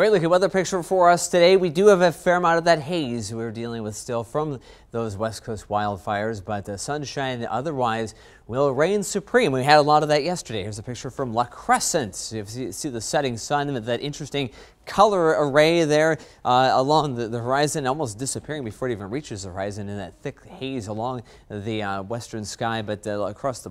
Great looking weather picture for us today. We do have a fair amount of that haze we're dealing with still from those west coast wildfires, but the sunshine otherwise will reign supreme. We had a lot of that yesterday. Here's a picture from La Crescent. You see the setting sun that interesting color array there uh, along the, the, horizon, almost disappearing before it even reaches the horizon in that thick haze along the uh, western sky. But uh, across the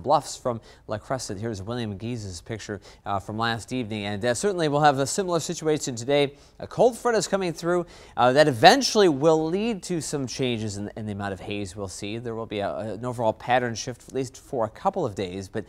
bluffs from La Crescent, here's William Geese's picture uh, from last evening. And uh, certainly we'll have a similar situation today. A cold front is coming through uh, that eventually will lead to some changes in, in, the amount of haze we'll see. There will be a, an overall pattern shift, at least for a couple of days. But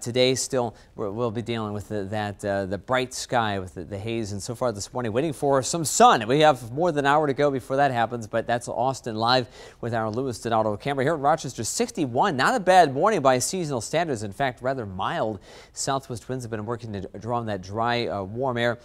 today still we'll be dealing with the, that the bright sky with the, the haze. And so far this morning, waiting for some sun. We have more than an hour to go before that happens, but that's Austin live with our Louis Donato camera here in Rochester. 61, not a bad morning by seasonal standards. In fact, rather mild. Southwest winds have been working to draw in that dry, uh, warm air.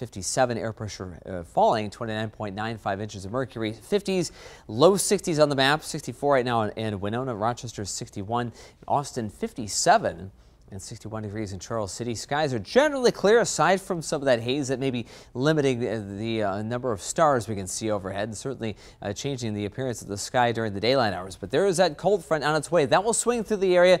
2.57 air pressure uh, falling, 29.95 inches of mercury, 50s, low 60s on the map, 64 right now in, in Winona, Rochester 61, Austin 57 and 61 degrees in Charles City. Skies are generally clear aside from some of that haze that may be limiting the, the uh, number of stars we can see overhead and certainly uh, changing the appearance of the sky during the daylight hours. But there is that cold front on its way. That will swing through the area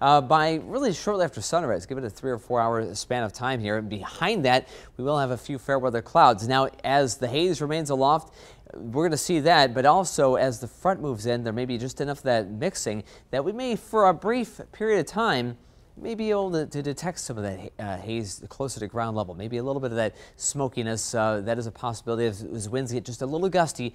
uh, by really shortly after sunrise. Give it a three or four hour span of time here. And behind that, we will have a few fair weather clouds. Now, as the haze remains aloft, we're going to see that, but also as the front moves in, there may be just enough of that mixing that we may, for a brief period of time, may be able to, to detect some of that uh, haze closer to ground level. Maybe a little bit of that smokiness. Uh, that is a possibility as, as, winds get just a little gusty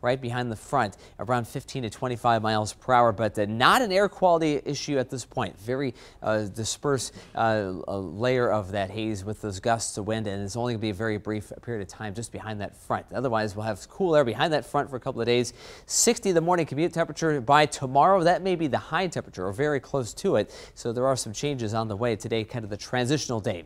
right behind the front, around 15 to 25 miles per hour, but uh, not an air quality issue at this point. Very uh, dispersed uh, layer of that haze with those gusts of wind, and it's only going to be a very brief period of time just behind that front. Otherwise, we'll have cool air behind that front for a couple of days. 60 the morning commute temperature by tomorrow. That may be the high temperature or very close to it. So there are some changes is on the way today, kind of the transitional day.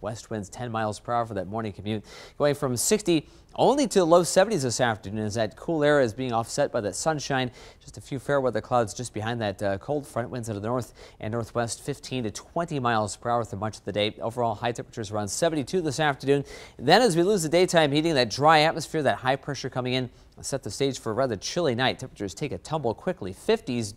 West winds 10 miles per hour for that morning commute, going from 60 only to the low 70s this afternoon as that cool air is being offset by that sunshine. Just a few fair weather clouds just behind that uh, cold front winds out of the north and northwest 15 to 20 miles per hour through much of the day. Overall high temperatures around 72 this afternoon. Then as we lose the daytime heating, that dry atmosphere, that high pressure coming in set the stage for a rather chilly night. Temperatures take a tumble quickly. 50s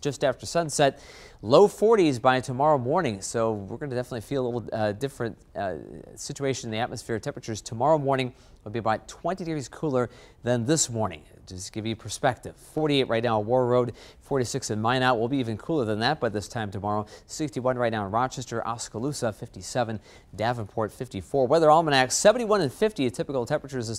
just after sunset, low 40s by tomorrow morning. So we're going to definitely feel a little uh, different uh, situation in the atmosphere. Temperatures tomorrow morning will be about 20 degrees cooler than this morning. Just give you perspective, 48 right now on Warroad, 46 in Minot. Will be even cooler than that by this time tomorrow. 61 right now in Rochester, Oskaloosa, 57, Davenport, 54. Weather Almanac, 71 and 50 typical temperatures this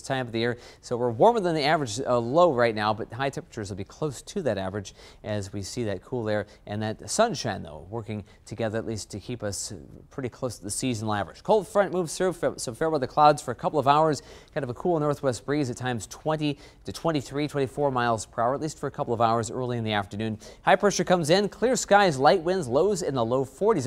time of the year. So we're warmer than the average uh, low right now, but high temperatures will be close to that average as we see that cool air and that sunshine, though, working together at least to keep us pretty close to the seasonal average. Cold front moves through some fair weather clouds for a couple of hours. Kind of a cool northwest breeze at times 20 to 23, 24 miles per hour, at least for a couple of hours early in the afternoon. High pressure comes in, clear skies, light winds, lows in the low 40s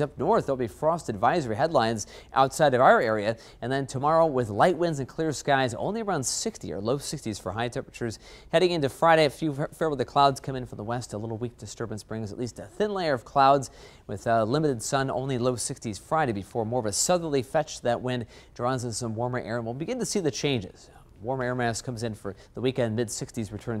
up north. There'll be frost advisory headlines outside of our area. And then tomorrow with light winds and clear skies, only around 60 or low 60s for high temperatures. Heading into Friday, a few fair weather clouds come in from the west. A little weak disturbance brings at least a thin layer of clouds with uh, limited sun, only low 60s Friday before more of a southerly fetch that wind draws in some warmer air. And we'll begin to see the changes. Warm air mass comes in for the weekend, mid 60s return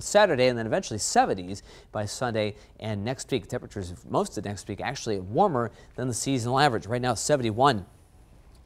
Saturday, and then eventually 70s by Sunday and next week. Temperatures most of next week actually warmer than the seasonal average. Right now, 71.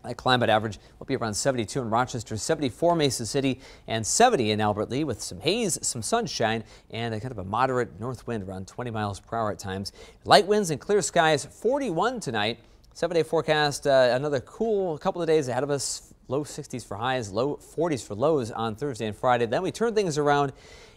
That climate average will be around 72 in Rochester, 74 Mason City, and 70 in Albert Lea with some haze, some sunshine, and a kind of a moderate north wind around 20 miles per hour at times. Light winds and clear skies, 41 tonight. Seven day forecast, uh, another cool couple of days ahead of us. Low 60s for highs, low 40s for lows on Thursday and Friday. Then we turn things around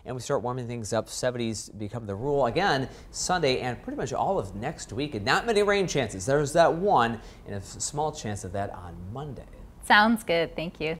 and we start warming things up. 70s become the rule again Sunday and pretty much all of next week. And not many rain chances. There's that one and a small chance of that on Monday. Sounds good. Thank you.